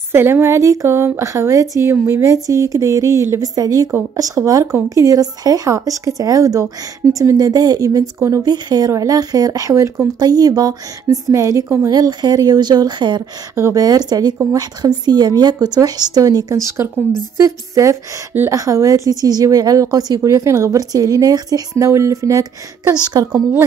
السلام عليكم أخواتي وميماتي كدايرين لبست عليكم؟ أش أخباركم؟ كي دايرة الصحيحة؟ أش كتعاودوا؟ نتمنى دائما تكونوا بخير وعلى خير أحوالكم طيبة. نسمع عليكم غير الخير يا وجه الخير. غبرت عليكم واحد خمس أيام ياك توحشتوني كنشكركم بزاف بزاف. الأخوات اللي تيجيو يعلقوا تيقولوا فين غبرتي علينا يا أختي؟ حسنا ولفناك. كنشكركم الله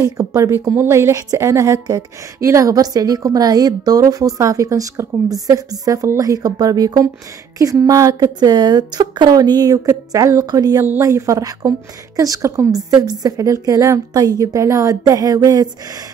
يكبر بكم والله إلا حتى أنا هكاك. إلا غبرت عليكم راهي الظروف وصافي. كنشكركم بزاف بزاف. الله الله يكبر بكم. كيف ما كتفكروني وكتعلقوا لي الله يفرحكم. كنشكركم بزاف بزاف على الكلام. الطيب على الدعوات.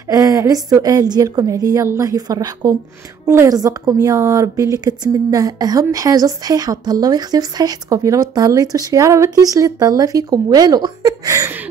آه على السؤال ديالكم عليا الله يفرحكم. والله يرزقكم يا ربي. اللي كتمناه أهم حاجة الصحيحه تهلاو يختي في صحيحتكم. إلا ما تهليتوش فيها راه ما كاينش اللي تهلا فيكم والو.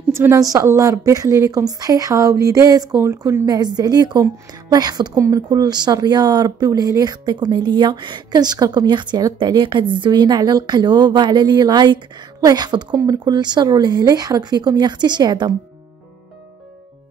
نتمنى إن شاء الله ربي يخلي لكم صحيحة وليداتكم الكل معز عليكم الله يحفظكم من كل شر يا ربي ولا لي يخطيكم عليا. كنشكركم يا أختي على التعليقات الزوينة على القلوب على les likes الله يحفظكم من كل شر ولا لا يحرق فيكم يا أختي شي عظم.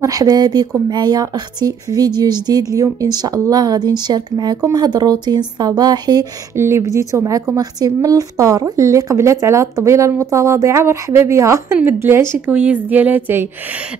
مرحبا بكم معايا أختي في فيديو جديد. اليوم إن شاء الله غادي نشارك معكم هذا الروتين الصباحي اللي بديته معكم أختي من الفطور اللي قبلت على الطبيلة المتواضعة. مرحبا بها نمد لها شي كويس ديال أتاي.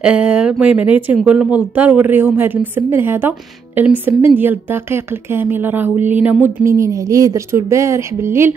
آه، المهم أنا تنقول لهم الدار وريهم هذا المسمن هذا. المسمن ديال الدقيق الكامل راه ولينا مدمنين عليه درتو البارح بالليل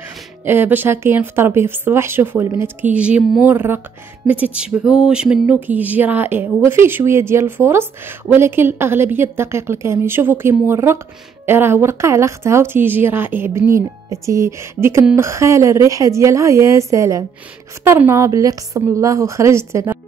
آه باش هكا ينفطر به في الصباح. شوفوا البنات كيجي مورق ما تتشبعوش منه كيجي رائع. هو فيه شوية ديال الفرص ولكن الأغلبية الدقيق الكامل. شوفوا كي مورق راه ورقة على اختها وتيجي رائع. بنين تي ديك النخالة الريحة ديالها يا سلام. فطرنا باللي قسم الله وخرجت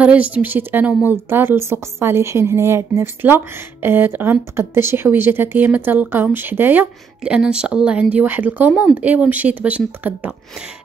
خرجت مشيت أنا ومول الدار لسوق الصالحين هنايا عندنا في سلا آه غنتقدى شي حويجات هكايا ما تلقاهمش حدايا لأن إن شاء الله عندي واحد ال commande. إيوا مشيت باش نتقدى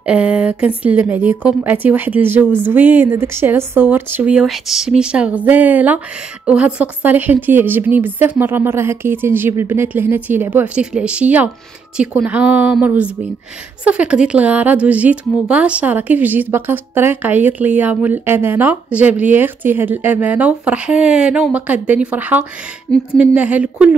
آه كنسلم عليكم. أتي واحد الجو زوين. داكشي علاش صورت شوية واحد الشميشة غزالة. وهاد سوق الصالحين تيعجبني بزاف. مرة مرة هكايا تنجيب البنات لهنا تيلعبوا عرفتي في العشية. تيكون عامر وزوين. صافي قضيت الغرض وجيت مباشرة. كيف جيت؟ باقا في الطريق عيط ليا مول الأمانة. جاب لي أختي هاد الامانة وفرحانة وما قداني فرحة. نتمناها لكل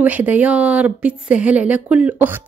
وحدة يا ربي تسهل على كل أخت.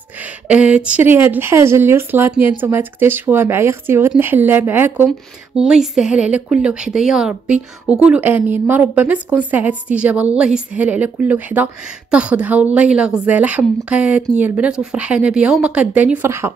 أه تشري هاد الحاجة اللي وصلتني أنتم تكتشفوها معايا أختي بغيت نحلها معاكم. الله يسهل على كل وحدة يا ربي. وقولوا آمين. ما ربما تكون ساعة استجابة. الله يسهل على كل وحدة. تاخذها والله الا غزالة. حمقاتني البنات وفرحانة بها وما قداني فرحة.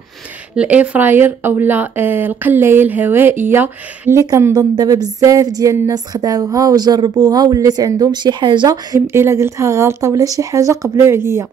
الاي فراير اولا آه القلاية الهوائية اللي كنظن دابا بزاف ديال الناس خداوها وجربوها ولات عندهم شي حاجة إلا قلتها غلطة ولا شي حاجة قبلوا عليا.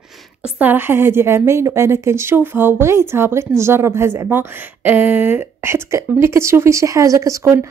الصراحة هذه عامين وأنا كنشوفها وبغيتها بغيت نجربها زعما. أه حيت ملي كتشوفي شي حاجة كتكون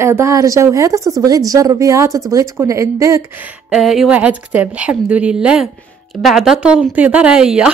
آه، ضارجه وهذا تتبغي تجربيها تتبغي تكون عندك. آه ايوا عاد كتاب الحمد لله. بعد طول انتظار هي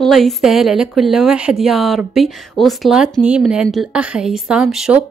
الله يسهل على كل واحد يا ربي. وصلتني من عند الأخ عصام شوب.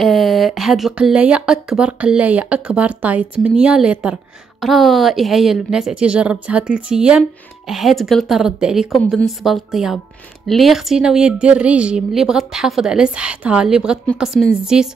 آه هاد القلاية أكبر قلاية أكبر طاي 8 لتر. رائعة يا البنات عتي جربتها 3 أيام. عاد قلت نرد عليكم بالنسبة للطياب. اللي أختي ناوية دير ريجيم اللي بغات تحافظ على صحتها اللي بغات تنقص من الزيت.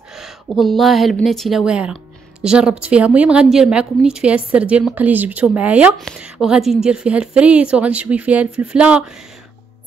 والله البنات إلا واعرة. جربت فيها. المهم غندير معكم نيت فيها السر ديال المقلي جبتو معايا وغادي ندير فيها الفريت وغنشوي فيها الفلفلة.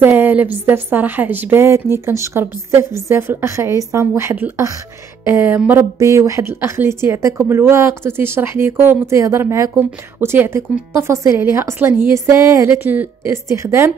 غزاله بزاف صراحة عجباتني. كنشكر بزاف بزاف الأخ عصام واحد الأخ آه، مربي واحد الأخ اللي تيعطيكم الوقت وتيشرح لكم وتيهضر معاكم وتيعطيكم التفاصيل عليها. أصلا هي سهلة الاستخدام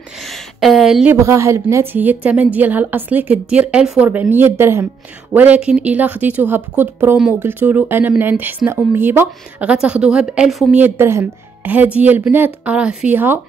آه، اللي بغاها البنات هي الثمن ديالها الأصلي كدير 1400 درهم. ولكن إلا خديتوها بكود برومو قلتوا له أنا من عند حسنه أم هبة غتاخذوها ب 1100 درهم. هذه البنات راه فيها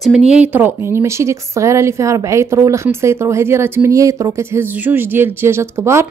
8 يطرو يعني ماشي ديك الصغيرة اللي فيها 4 يطرو ولا 5 يطرو هذه راه 8 يطرو كتهز جوج ديال الدجاجات كبار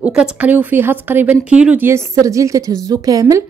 وكتقريو فيها تقريبا كيلو ديال السرديل تتهزو كامل.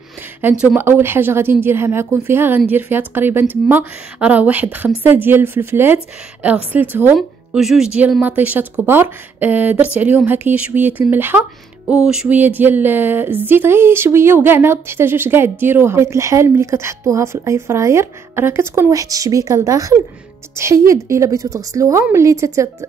هانتوما أول حاجة غادي نديرها معكم فيها غندير فيها تقريبا تما راه واحد خمسة ديال الفلفلات آه، غسلتهم وجوج ديال المطيشات كبار آه، درت عليهم هكايا شوية الملحة وشوية ديال الزيت غير شوية وكاع ما تحتاجوش كاع ديروها. الحال ملي كتحطوها في ال air fryer راه كتكون واحد الشبيكة لداخل. تتحيد إلا بغيتو تغسلوها وملي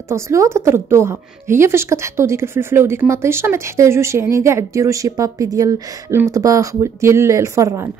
تغسلوها تتردوها. هي فاش كتحطوا ديك الفلفلة وديك مطيشة ما تحتاجوش يعني كاع ديروا شي papier ديال المطبخ ديال الفران.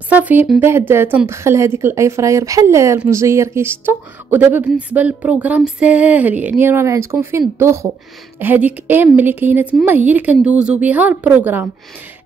صافي من بعد تندخل هذيك ال air fryer بحال المجير كيشتو. ودابا بالنسبة لل programme ساهل يعني راه ما عندكم فين تدوخوا هذيك M اللي كاينة تما هي اللي كندوزو بها ال programme.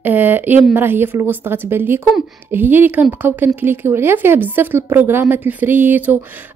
آه M راه هي في الوسط غتبان لكم هي اللي كنبقاو كنكليكيو عليها. فيها بزاف البروغرامات الفريت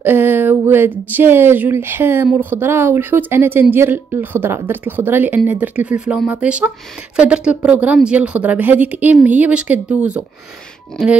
آه والدجاج واللحم والخضرة والحوت. أنا تندير الخضرة. درت الخضرة لأن درت الفلفلة ومطيشة. فدرت ال programme ديال الخضرة. بهذيك M هي باش كدوزو.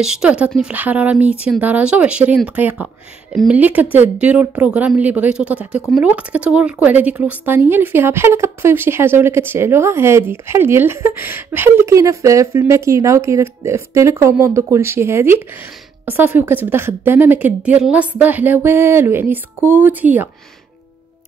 شتو عطاتني في الحرارة 200 درجة و20 دقيقة. ملي كديروا ال programme اللي بغيتو تعطيكم الوقت كتوركوا على ديك الوسطانية اللي فيها بحال كطفيو شي حاجة ولا كتشعلوها هذيك بحال ديال بحال اللي كاينة في الماكينة وكاينة في ال télécommande وكلشي هذيك صافي وكتبدا خدامة ما كدير لا صداع لا والو يعني سكوتية.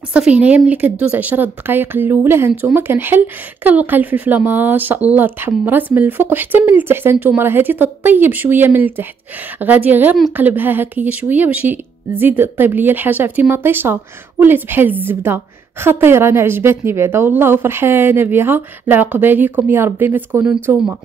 صافي هنايا ملي كدوز عشرة دقائق الأولى هانتوما كنحل كنلقى الفلفلة ما شاء الله تحمرات من الفوق وحتى من التحت. هانتوما راه هادي تطيب شوية من التحت. غادي غير نقلبها هكايا شوية باش تزيد طيب ليا الحاجة عرفتي مطيشة ولات بحال الزبدة. خطيرة أنا عجبتني بعدا والله فرحانة بها. لعقباليكم يا ربي ما تكونوا نتوما.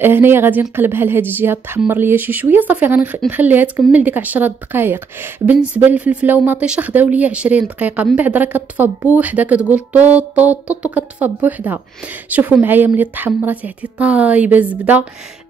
آه، هنايا غادي نقلبها لهاد الجهة تحمر ليا شي شوية. صافي غنخليها تكمل ديك 10 دقائق بالنسبة للفلفلة ومطيشة خداو ليا 20 دقيقة. من بعد راه كطفى بوحدها كتقول طوط طوط طوط وكتطفى بوحدها. شوفوا معايا ملي تحمرات عتي طايبة زبده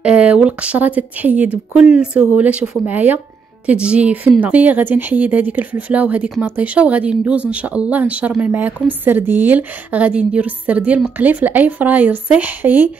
آه والقشرة تتحيد بكل سهولة. شوفوا معايا. تتجي فنة. في غادي نحيد هذيك الفلفلة وهذيك مطيشة وغادي ندوز إن شاء الله نشرمل معكم السرديل. غادي نديرو السرديل مقلي في الاي فراير صحي.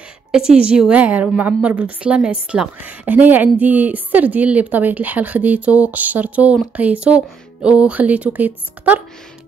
تيجي واعر ومعمر بالبصلة معسله هنايا عندي السرديل اللي بطبيعة الحال خديته قشرته ونقيته وخليته كيتسقطر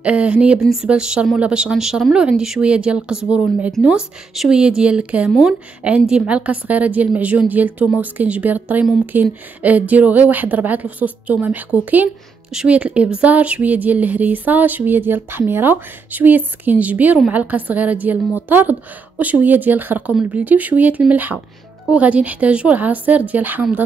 آه هنايا بالنسبة للشرمولة باش غنشرملو عندي شوية ديال القزبر والمعدنوس شوية ديال الكمون عندي معلقة صغيرة ديال المعجون ديال الثومه وسكنجبير الطري ممكن آه ديروا غير واحد ربعة الفصوص الثومه محكوكين شوية الإبزار شوية ديال الهريسة شوية ديال التحميرة شوية سكينجبير ومعلقة صغيرة ديال المطارد وشوية ديال الخرقوم البلدي وشوية الملحة. وغادي نحتاجو العصير ديال حامضة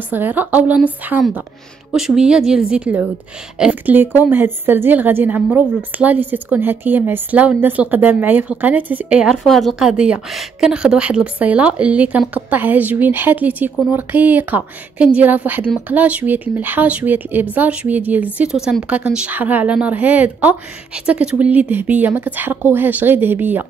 صغيرة اولا نص حامضة. وشوية ديال زيت العود. قلت لكم هاد السرديل غادي نعمرو بالبصله اللي تتكون هكيه معسله والناس القدام معايا في القناة يعرفوا هاد القضية. كناخذ واحد البصيلة اللي كنقطعها جوينحات اللي تيكونوا رقيقة. كنديرها في واحد المقله شوية الملحة شوية الإبزار شوية ديال الزيت وتنبقى كنشحرها على نار هادئة حتى كتولي ذهبية ما كتحرقوهاش غير ذهبية.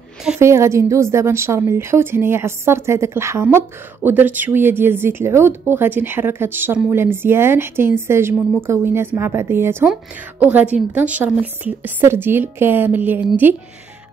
وفي غادي ندوز دابا نشار من الحوت هنايا عصرت هذاك الحامض ودرت شوية ديال زيت العود وغادي نحرك هاد الشرمولة مزيان حتى ينسجموا المكونات مع بعضياتهم. وغادي نبدأ نشرمل السرديل كامل اللي عندي.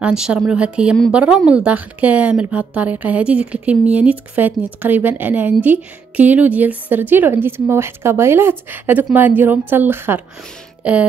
غنشرملو هكايا من برا ومن الداخل كامل بهذه الطريقة هذه. ديك الكمية نيت كفاتني تقريبا أنا عندي كيلو ديال السرديل وعندي تما واحد كابايلات. هذوك ما نديرهم حتى الآخر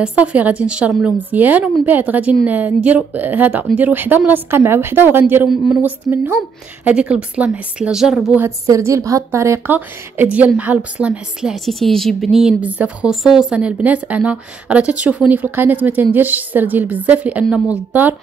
صافي غادي نشرملو مزيان ومن بعد غادي نديرو هذا ندير وحدة ملاصقة مع وحدة وغنديرو من وسط منهم هذيك البصلة معسله جربوا هاد السرديل بهاد الطريقة ديال مع البصلة معسله عرفتي تيجي بنين بزاف. خصوصا البنات أنا راه تتشوفوني في القناة ما تنديرش السرديل بزاف لأن مول الدار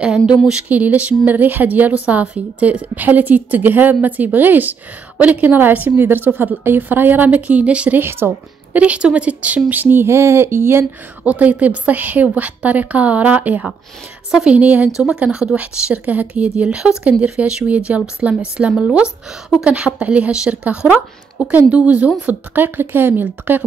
عنده مشكل إلا شم الريحة ديالو صافي. بحال تيتقهام ما تيبغيش. ولكن راه عرفتي ملي درتو في هاد الاي راه ما كايناش ريحته. ريحته ما تتشمش نهائيا وطيطيب صحي وبواحد الطريقة رائعة. صافي هنايا هانتوما كناخذ واحد الشركة هكايا ديال الحوت كندير فيها شوية ديال البصلة معسله من الوسط وكنحط عليها شركة أخرى وكندوزهم في الدقيق الكامل الدقيق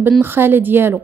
بالنخالة ديالو.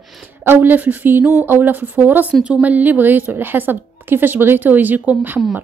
أولا في الفينو أولا في ال force نتوما اللي بغيتو على حسب كيفاش بغيتو يجيكم محمر.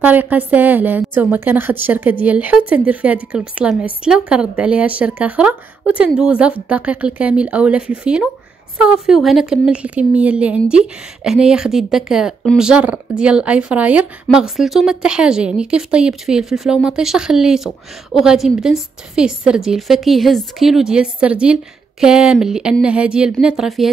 طريقة سهلة. نتوما كناخذ الشركة ديال الحوت تندير فيها ديك البصلة معسله وكنرد عليها شركه أخرى وتندوزها في الدقيق الكامل اولا في الفينو. صافي وهنا كملت الكمية اللي عندي. هنايا خديت داك المجر ديال ال air fryer ما غسلته ما حتى حاجة. يعني كيف طيبت فيه الفلفلة ومطيشه خليته. وغادي نبدأ نستف فيه السرديل فكيهز كيلو ديال السرديل كامل لأن هذه البنات راه فيها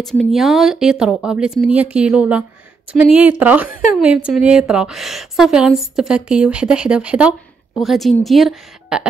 8 ايطرو اولا 8 كيلو لا. 8 يطرا. المهم 8 يطرا. صافي غنستف هكايا وحده حدا وحده وغادي ندير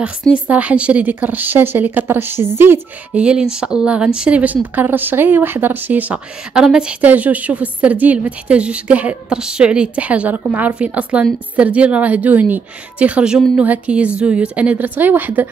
خصني الصراحة نشري ديك الرشاشة اللي كترش الزيت. هي اللي إن شاء الله غنشري باش نبقى نرش غير واحد الرشيشة. راه ما تحتاجوش شوفوا السرديل ما تحتاجوش كاع ترشوا عليه حتى حاجة. راكم عارفين أصلا السرديل راه دهني. تيخرجوا منه هكايا الزيوت. أنا درت غير واحد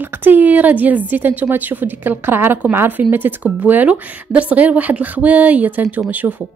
القطيرة ديال الزيت. أنتم تشوفوا ديك القرعة راكم عارفين ما تتكب والو. درت غير واحد الخويه أنتم شوفوا.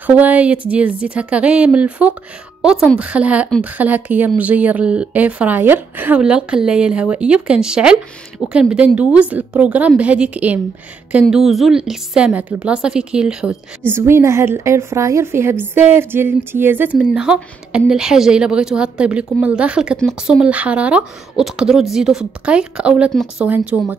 خويط ديال الزيت هكا غير من الفوق وتندخلها ندخلها كيا المجير ال air fryer ولا القلاية الهوائية وكنشعل وكنبدا ندوز ال programme بهذيك M. كندوزو للسمك البلاصة فين كاين الحوت. زوينة هاد ال air fryer فيها بزاف ديال الامتيازات منها أن الحاجة إلا بغيتوها طيب لكم من الداخل كتنقصوا من الحرارة وتقدروا تزيدوا في الدقائق اولا تنقصوها نتوما.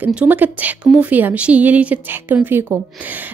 نتوما كتحكموا فيها ماشي هي اللي تتحكم فيكم.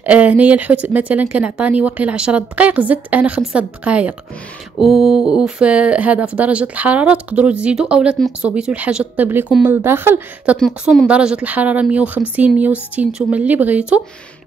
آه هنايا الحوت مثلا كان عطاني واقيلا 10 دقائق زدت أنا 5 دقائق وفي هذا في درجة الحرارة تقدروا تزيدوا اولا تنقصوا. بيتو الحاجة طيب لكم من الداخل تتنقصوا من درجة الحرارة 150 160 نتوما اللي بغيتو.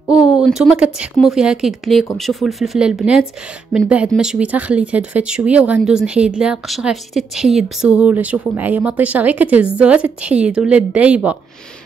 وأنتم كتحكموا فيها كي قلت لكم. شوفوا الفلفلة البنات من بعد ما شويتها خليتها دفات شوية وغندوز نحيد لها. القشره عرفتي تتحيد بسهولة. شوفوا معايا مطيشه غير كتهزوها تتحيد ولا دايبة.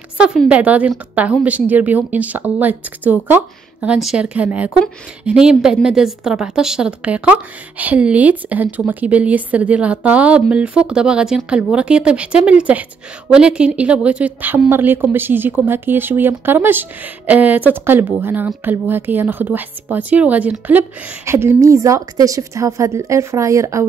صافي من بعد غادي نقطعهم باش ندير بهم إن شاء الله التكتوكة. غنشاركها معكم هنايا من بعد ما دازت 14 دقيقة حليت هانتوما كيبان ليا السردين راه طاب من الفوق دابا غادي نقلبو راه كيطيب حتى من التحت. ولكن إلا بغيتو يتحمر لكم باش يجيكم هكايا شوية مقرمش آه تتقلبوه. أنا غنقلبو هكايا ناخذ واحد سباتيل وغادي نقلب. واحد الميزة اكتشفتها في هذا الأير فراير أو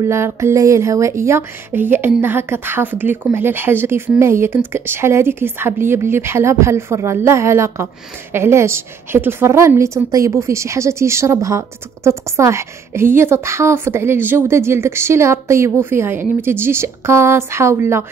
القلاية الهوائية هي أنها كتحافظ لكم على الحاجة كيف ما هي. كنت شحال هذه كيصحاب ليا باللي بحالها بحال الفران لا علاقة. علاش؟ حيت الفران ملي تنطيبوا فيه شي حاجة تيشربها تتقصاح. هي تتحافظ على الجودة ديال داكشي اللي غطيبوا فيها. يعني ما تجيش قاصحة ولا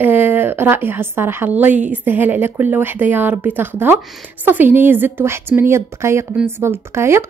آه رائعة الصراحة. الله يسهل على كل وحدة يا ربي تاخذها صافي هنايا زدت واحد 8 دقائق بالنسبة للدقائق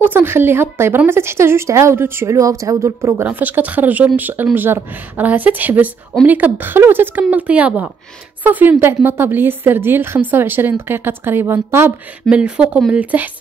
وتنخليها طيب راه ما تحتاجوش تعاودوا تشعلوها وتعاودوا البروغرام. فاش كتخرجوا المجر راها تتحبس وملي كتدخلوا تتكمل طيابها. صافي من بعد ما طاب ليا السردين 25 دقيقة تقريبا طاب من الفوق ومن التحت.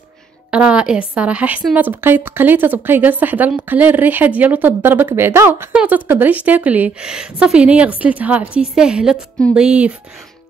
رائع الصراحة. احسن ما تبقاي تقلي تتبقاي جالسه حدا المقلة الريحة ديالو تضربك بعدا. ما تقدريش تاكليه صافي هنايا غسلتها عرفتي؟ سهلة التنظيف.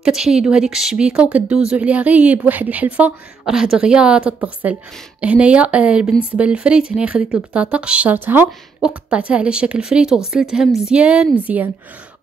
كتحيدوا هذيك الشبيكة وكدوزوا عليها غير بواحد الحلفة راه دغيا تتغسل. هنايا آه بالنسبة للفريت هنايا خديت البطاطا قشرتها وقطعتها على شكل فريت وغسلتها مزيان مزيان.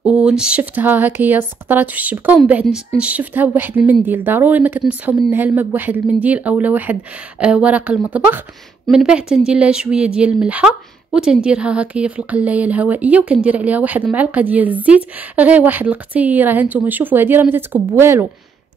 ونشفتها هكايا سقطرات في الشبكة ومن بعد نشفتها بواحد المنديل. ضروري ما كتمسحوا منها الماء بواحد المنديل اولا واحد آه ورق المطبخ. من بعد تندير لها شوية ديال الملحة. وتنديرها هكايا في القلاية الهوائية وكندير عليها واحد المعلقة ديال الزيت غير واحد القطيرة. هانتوما شوفوا هذه راه ما تتكب والو.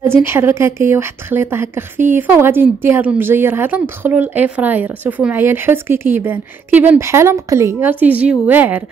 غادي نحرك هكايا واحد التخليطة هكا خفيفة وغادي ندي هذا المجير هذا ندخلو لل air fryer. شوفوا معايا الحوت كي كيبان. كيبان بحال مقلي راه تيجي واعر.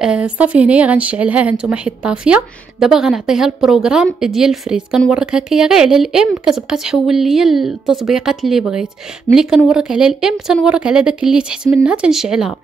آه صافي هنايا غنشعلها هانتوما حيت طافية. دابا غنعطيها ال programme ديال الفريت كنورك هكايا غير على ال M كتبقى تحول ليا التطبيقات اللي بغيت. ملي كنورك على ال M تنورك على داك اللي تحت منها تنشعلها.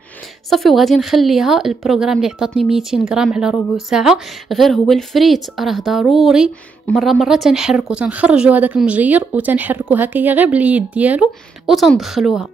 صافي وغادي نخليها ال programme اللي عطاتني 200 غرام على ربع ساعة. غير هو الفريت راه ضروري. مرة مرة تنحركو تنخرجوا هذاك المجير وتنحركو هكايا غير باليد ديالو وتندخلوها.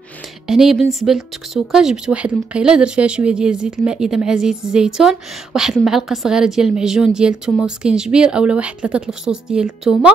هنايا بالنسبة للتكتوكة جبت واحد المقيلة درت فيها شوية ديال زيت المائده مع زيت الزيتون واحد المعلقة صغيرة ديال المعجون ديال الثومه وسكينجبير اولا واحد ثلاثة الفصوص ديال الثومه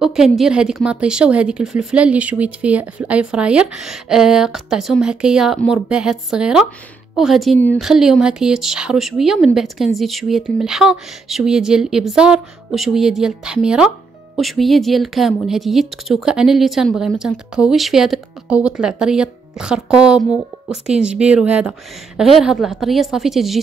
وكندير هذيك مطيشة وهذيك الفلفلة اللي شويت فيها في ال air fryer. آه قطعتهم هكايا مربعات صغيرة. وغادي نخليهم هكا يتشحروا شوية ومن بعد كنزيد شوية الملحة شوية ديال الإبزار وشوية ديال التحميرة وشوية ديال الكمون. هذه هي التكتوكة أنا اللي تنبغي ما تنقويش فيها داك قوة العطرية الخرقوم وسكينجبير وهذا. غير هاد العطرية صافي تتجي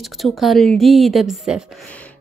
تكتوكة لذيذة بزاف.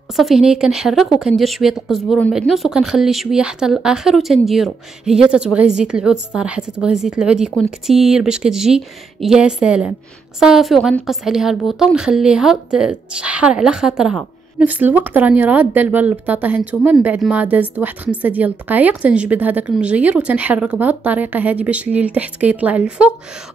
صافي هنايا كنحرك وكندير شوية القزبر والمعدنوس وكنخلي شوية حتى الآخر وتنديرو. هي تتبغي زيت العود الصراحه تتبغي زيت العود يكون كتير باش كتجي يا سلام. صافي وغنقص عليها البوطة ونخليها تشحر على خاطرها. نفس الوقت راني رادة البال البطاطا هانتوما من بعد ما دازت واحد خمسة ديال الدقائق تنجبد هذاك المجير وتنحرك بهذه الطريقة هذه باش اللي لتحت كيطلع للفوق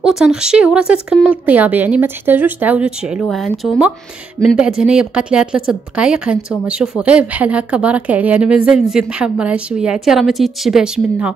وتنخشيه وراه تتكمل الطياب يعني ما تحتاجوش تعاودوا تشعلوها هانتوما. من بعد هنايا بقات لها ثلاثة دقائق هانتوما شوفوا غير بحال هكا بركه عليها أنا مازال نزيد نحمرها شوية عرفتي راه ما تيتشبعش منها.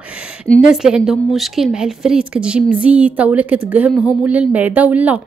الناس اللي عندهم مشكل مع الفريت كتجي مزيتة ولا كتقهمهم ولا المعدة ولا.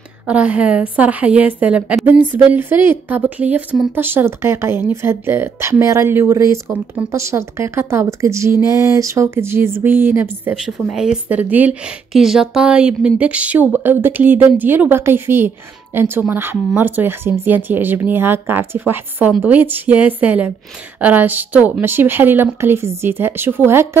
راه صراحة يا سلام. بالنسبة للفريت طابت ليا في 18 دقيقة يعني في هاد التحميرة اللي وريتكم 18 دقيقة طابت كتجي ناشفة وكتجي زوينة بزاف. شوفوا معايا السرديل كي جا طايب من داكشي وداك ليدان ديالو باقي فيه. أنتم أنا حمرته يا أختي مزيان تيعجبني هكا عرفتي في واحد الساندويتش يا سلام. راه شتو ماشي بحال إلا مقلي في الزيت. شوفوا هكا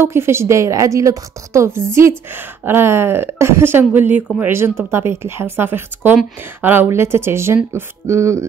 وكيفاش داير. عادي إلا تخطخطوه في الزيت راه اش نقول لكم وعجنت بطبيعة الحال. صافي أختكم راه ولا تتعجن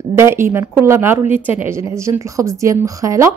دائما كل نهار وليت تنعجن. عجنت الخبز ديال النخاله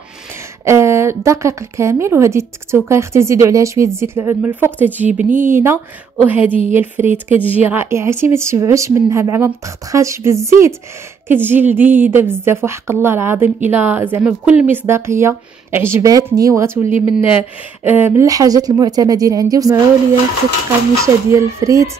آه، الكامل وهذه التكتوكة أختي زيدوا عليها شوية زيت العود من الفوق تتجي بنينة وهذه هي الفريت كتجي رائعه ما تشبعوش منها مع ما متخطخاش بالزيت. كتجي لذيذة بزاف وحق الله العظيم إلى زعما بكل مصداقية عجباتني وغتولي من آه، من الحاجات المعتمدين عندي. وسمعوا لي القميشه ديال الفريت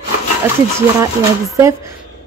تتجي رائعة بزاف.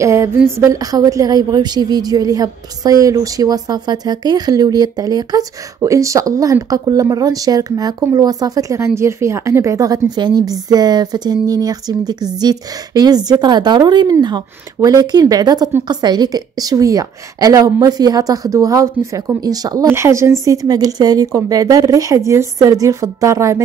بالنسبة للأخوات اللي غيبغيو شي فيديو عليها بفصيل وشي وصفات هكا يخليو لي التعليقات. وإن شاء الله نبقى كل مرة نشارك معكم الوصفات اللي غندير فيها. أنا بعدا غتنفعني بزاف تهنيني يا أختي من ديك الزيت. هي الزيت راه ضروري منها ولكن بعدا تتنقص عليك شوية. الا هما فيها تاخذوها وتنفعكم إن شاء الله. الحاجة نسيت ما قلتها لكم بعدا الريحة ديال السردين في الدار راه ما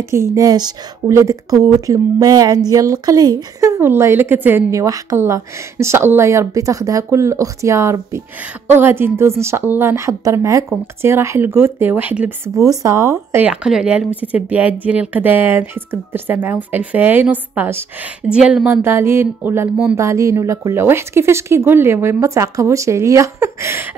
كايناش. ولا ديك قوة الماعن ديال القلي. والله إلا كتهني وحق الله. إن شاء الله يا ربي تاخذها كل اخت يا ربي. وغادي ندوز إن شاء الله نحضر معكم اقتراح الكوتلي واحد البسبوسه يعقلوا عليها المتتبعات ديالي القدام حيت كنت درتها معاهم في 2016 ديال الماندالين ولا الموندالين ولا كل واحد كيفاش كيقول لي المهم ما تعقبوش عليا.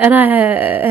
راه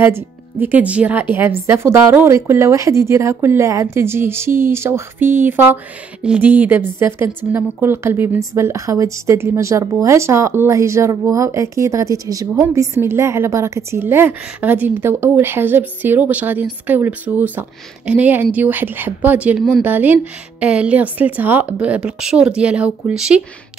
هادي. اللي كتجي رائعة بزاف وضروري كل واحد يديرها كل عام. تجي هشيشه وخفيفة لذيذة بزاف. كنتمنى من كل قلبي بالنسبة للأخوات الجداد اللي ما جربوهاش. الله يجربوها وأكيد غادي تعجبهم. بسم الله على بركة الله. غادي نبداو أول حاجة بالسيرو باش غادي نسقيو البسبوسة. هنايا عندي واحد الحبة ديال الموندالين آه اللي غسلتها بالقشور ديالها وكل شيء.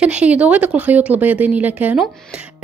كنحيدو غير داك الخيوط البيضين إلا كانوا.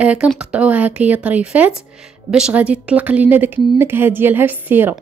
آه كنقطعوها هكايا طريفات. باش غادي تطلق لينا داك النكهة ديالها في ال sirop.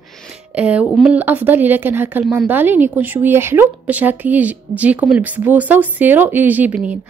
آه ومن الأفضل إلا كان هكا المندارين يكون شوية حلو باش هكا تجيكم البسبوسة وال sirop يجي بنين.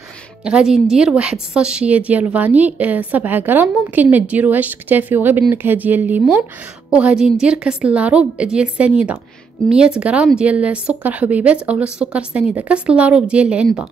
غادي ندير واحد ال sachet ديال vanille آه سبعة غرام. ممكن ما ديروهاش تكتفيو غير بالنكهة ديال الليمون. وغادي ندير كاس لاروب ديال سنيدة. مية غرام ديال السكر حبيبات اولا السكر سنيدة كاس لاروب ديال العنبة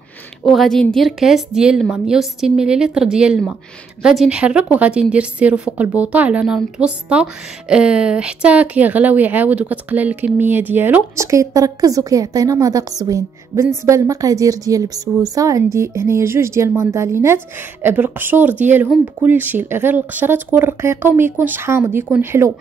وغادي ندير كاس ديال الماء 160 مليلتر ديال الماء. غادي نحرك وغادي ندير ال sirop فوق البوطة على نار متوسطة أه حتى كيغلى ويعاود وكتقلل الكمية ديالو. باش كيتركز وكيعطينا مذاق زوين. بالنسبة للمقادير ديال البسبوسة عندي هنايا جوج ديال المندارينات بالقشور ديالهم بكل شيء غير القشرة تكون رقيقة وما يكونش حامض يكون حلو.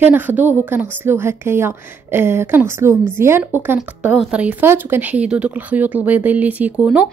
كناخذوه وكنغسلوه هكايا آه كنغسلوه مزيان وكنقطعوه طريفات وكنحيدو دوك الخيوط البيضين اللي تيكونوا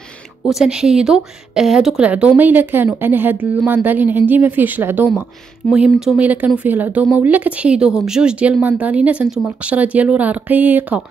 وتنحيدو آه هادوك العظومة إلا كانوا. أنا هاد الماندالين عندي ما فيهش العظومة. المهم نتوما إلا كانوا فيه العظومة ولا كتحيدوهم جوج ديال الماندالينات نتوما القشرة ديالو راه رقيقة.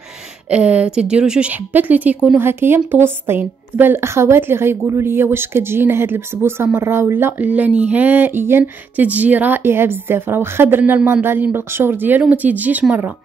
آه تديروا جوج حبات اللي تيكونوا هكايا متوسطين. بالنسبة للاخوات اللي غيقولوا لي واش كتجينا هاد البسبوسة مرة ولا؟ لا نهائيا تتجي رائعة بزاف. راه واخا درنا الماندارين بالقشور ديالو ما تيجيش مرة.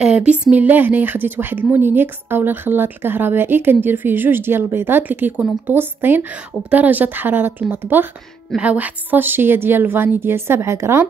آه بسم الله. هنايا خديت واحد ال Moulinex اولا الخلاط الكهربائي. كندير فيه جوج ديال البيضات اللي كيكونوا متوسطين وبدرجة حرارة المطبخ مع واحد الصاشية ديال ال vanille ديال 7 غرام.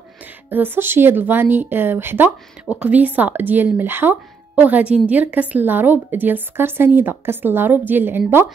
صاشية ديال ال vanille آه وحدة وقبيصة ديال الملحه وغادي ندير كاس لاروب ديال السكر سنيدة كاس لاروب ديال العنبة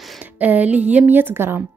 آه اللي هي 100 غرام.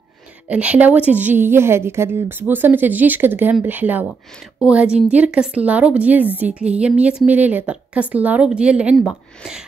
الحلاوة تتجي هي هذيك هاد البسبوسة ما تجيش كتقهم بالحلاوة. وغادي ندير كاس لاروب ديال الزيت اللي هي 100 مليلتر كاس لاروب ديال العنبة.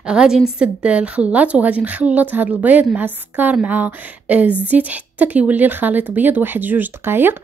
غادي نسد الخلاط وغادي نخلط هاد البيض مع السكر مع آه، الزيت حتى كيولي الخليط بيض واحد جوج دقائق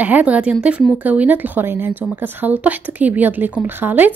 عاد غادي نضيف المكونات الأخرين. هانتوما كتخلطوا حتى كيبيض لكم الخليط.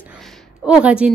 وغادي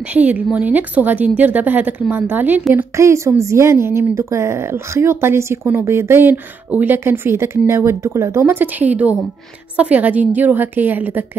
نحيد ال Moulinex وغادي ندير دابا هذاك الماندارين. اللي نقيته مزيان يعني من دوك الخيوط اللي تيكونوا بيضين وإلا كان فيه داك النواه دوك العظومه تتحيدوهم. صافي غادي نديرو هكايا على داك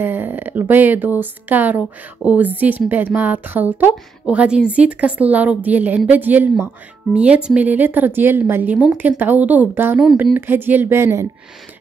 البيض والسكر والزيت من بعد ما تخلطوا وغادي نزيد كاس لاروب ديال العبار ديال الماء 100 مليلتر ديال الماء اللي ممكن تعوضوه ب Danone بالنكهه ديال البنان.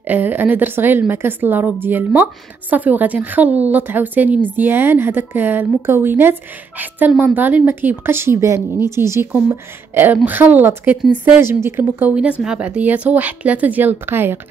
أنا درت غير الماء كاس لاروب ديال الماء. صافي وغادي نخلط عاوتاني مزيان هذاك المكونات حتى المندالين ما كيبقاش يبان. يعني تيجيكم آه مخلط كتنسجم ديك المكونات مع بعضياتها واحد ثلاثة ديال الدقائق.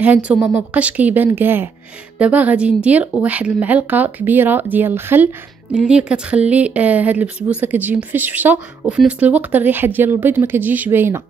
هانتوما ما بقاش كيبان كاع. دابا غادي ندير واحد المعلقة كبيرة ديال الخل اللي كتخلي آه هاد البسبوسة كتجي مفشفشة وفي نفس الوقت الريحة ديال البيض ما كتجيش باينة.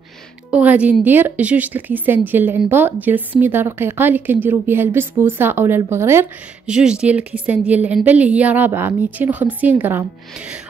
وغادي ندير جوج الكيسان ديال العنبة ديال السميدة الرقيقة اللي كنديروا بها البسبوسة اولا البغرير. جوج ديال الكيسان ديال العنبة اللي هي رابعة 250 غرام.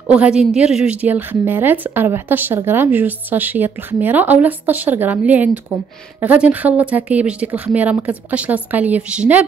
وغادي ندير جوج ديال الخمارات 14 غرام جوج ساشيات الخميرة اولا 16 غرام اللي عندكم. غادي نخلط هكايا باش ديك الخميرة ما كتبقاش لاصقة ليا في الجناب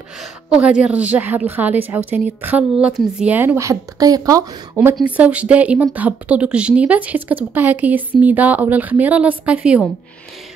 وغادي نرجع هذا الخليط عاوتاني يتخلط مزيان واحد دقيقة وما تنساوش دائما تهبطوا دوك الجنيبات حيت كتبقى هكايا السميدة اولا الخميرة لاصقة فيهم.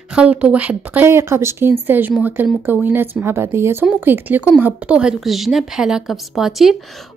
خلطوا واحد دقيقة باش كينسجموا هكا المكونات مع بعضياتهم وكي قلت لكم هبطوا هذوك الجناب بحال هكا بسباتيل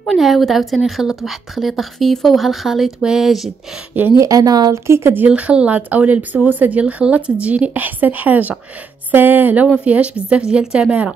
ونعاود عاوتاني نخلط واحد التخليطة خفيفة وهالخليط واجد. يعني أنا الكيكة ديال الخلاط اولا البسبوسة ديال الخلاط تجيني أحسن حاجة. ساهلة وما فيهاش بزاف ديال التماره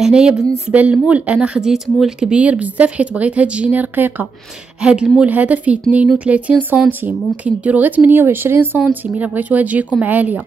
هنايا بالنسبة للمول أنا خديت مول كبير بزاف حيت بغيتها تجيني رقيقة. هاد المول هذا فيه 32 سنتيم ممكن ديروا غير 28 سنتيم إلا بغيتوها تجيكم عالية.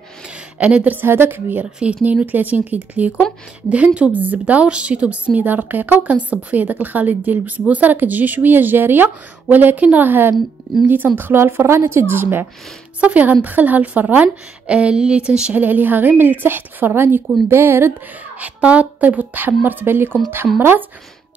أنا درت هذا كبير فيه 32 كي قلت لكم دهنته بالزبدة ورشيته بالسميدة الرقيقة وكنصب فيه داك الخليط ديال البسبوسة راه كتجي شوية جارية ولكن راه ملي تندخلوها الفران تتجمع صافي غندخلها الفران آه اللي تنشعل عليها غير من التحت الفران يكون بارد. حتى طيب وتحمر تبان لكم تحمرات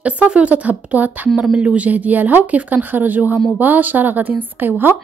صافي وتتهبطوها تحمر من الوجه ديالها وكيف كنخرجوها مباشرة غادي نسقيوها.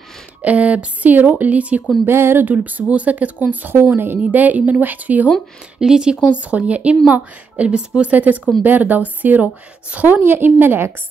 آه بالسيرو اللي تيكون بارد والبسبوسة كتكون سخونة يعني دائما واحد فيهم اللي تيكون سخون. يا إما البسبوسة تتكون باردة وال sirop سخون يا إما العكس.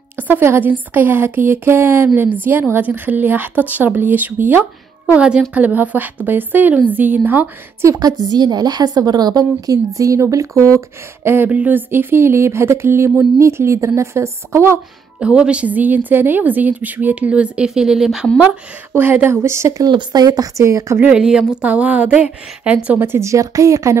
صافي غادي نسقيها هكايا كاملة مزيان وغادي نخليها حتى تشرب ليا شوية. وغادي نقلبها في واحد ال vaisselle ونزينها. تيبقى تزين على حسب الرغبة ممكن تزينو بالكوك آه باللوز effilé بهذاك الليمون نيت اللي درنا في السقوة. هو باش زينت انايا وزينت بشوية اللوز effilé اللي محمر. وهذا هو الشكل البسيط أختي. اقبلوا عليا متواضع. هانتوما تتجي رقيقه أنا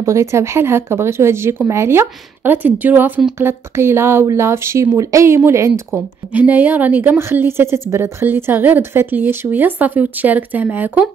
بغيتها بحال هكا. بغيتوها تجيكم عالية. راه تديروها في المقلة الثقيلة ولا في شي مول. أي مول عندكم. هنايا راني كاع ما خليتها تتبرد. خليتها غير دفات ليا شوية. صافي وتشاركتها معكم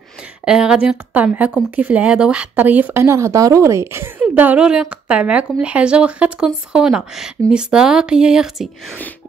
آه غادي نقطع معكم كيف العادة واحد الطريف. أنا راه ضروري. ضروري نقطع معكم الحاجة واخا تكون سخونة. المصداقية يا أختي.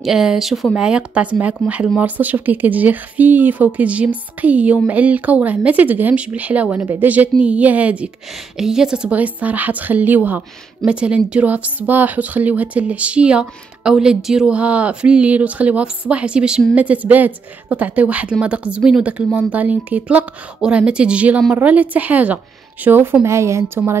آه شوفوا معايا قطعت معكم واحد المرصه شوف كي كتجي خفيفة وكتجي مسقية ومعلكه وراه ما تتقهمش بالحلاوة. أنا بعدا جاتني هي هذيك هي تتبغي الصراحة تخليوها مثلا ديروها في الصباح وتخليوها حتى العشية اولا ديروها في الليل وتخليوها في الصباح. عرفتي باش ما تتبات. تعطي واحد المذاق زوين وداك المندالين كيطلق وراه ما تتجي لا مرة لا حتى حاجة. شوفوا معايا هانتوما راه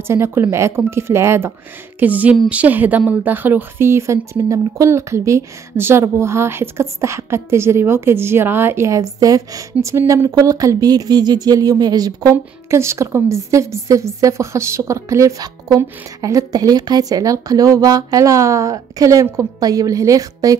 تناكل معاكم كيف العادة. كتجي مشهدة من الداخل وخفيفة نتمنى من كل قلبي تجربوها حيت كتستحق التجربة وكتجي رائعة بزاف. نتمنى من كل قلبي الفيديو ديال اليوم يعجبكم. كنشكركم بزاف بزاف بزاف واخا الشكر قليل في حقكم. على التعليقات على القلوبة على كلامكم الطيب الهلي خطيكم